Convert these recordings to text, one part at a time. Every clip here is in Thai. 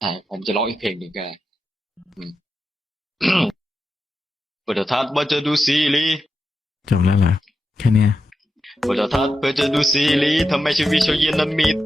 ใช่ผมจะร้องอีกเพลงหนึ่งกันอืมเปิดโทรทัศน์ว่าจะดูซีรีส์จบแล้วเหรอแค่เนี้ยเปิดโทรทัศน์เพื่อจะดูซีรีส์ทำไมชีวิตโชว์เย็นละมิด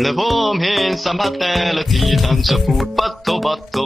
และผมเห็นสัมผัสแต่ละทีท่านจะพูดปัดโตบัดโต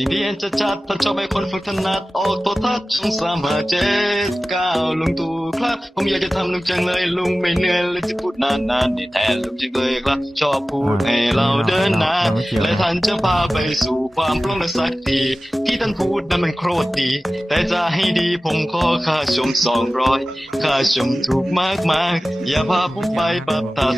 สิ่งที่เห็นจะชัดท่านชอบให้คนฝึกถนัดออกโทรทัศน์ช่องสามห้าเจ็ดเก้าลุงตู่ครับ ผมอยากจะทำลุงจังเลยลุงไม่เหนื่อยเลยจะพูดนานๆนี่แทนลุงจังเลยครับ ชอบพูดให้เราเดินหน้าและท่านจะพาไปสู่ความปลงและสักทีที่ท่านพูดนั้นมันโคตรดี แต่จะให้ดีผมขอค่าชมสองร้อยค่าชมถูกมากมากๆอย่าพาผมไปปรับทั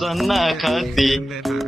ศนคติ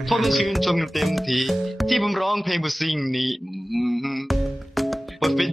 ผมจะชื่นชมอยู่เต็มทีที่ผมร้องเพลงบนสิ่งนี้อืมเปิดเฟซ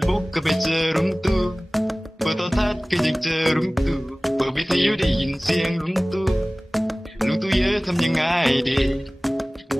บุ๊กก็ไปเจอรุงตู่เปิดโทรทัศน์ก็ยังเจอรุงตู่เปิดวิทยุได้ยินเสียงรุงตู่ลุงตู่เยอะทำยังไงดี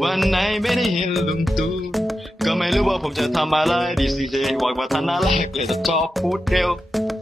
วันไหนไม่ได้เห็นลุงตู่ก็ไม่รู้ว่าผมจะทำอะไรดีซีเจบอกว่าท่านน่ารักเลยจะชอบพูดเร็ว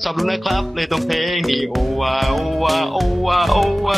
ชอบรู้นะครับ เลยต้องเพลงนี้โอวาโอวาโอวาโอวา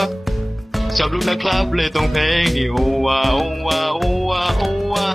ชอบรู้นะครับ เลยต้องเพลงนี้โอวาโอวาโอวาโอวา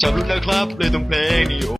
ชอบรู้นะครับเลยต้องเพลงนี้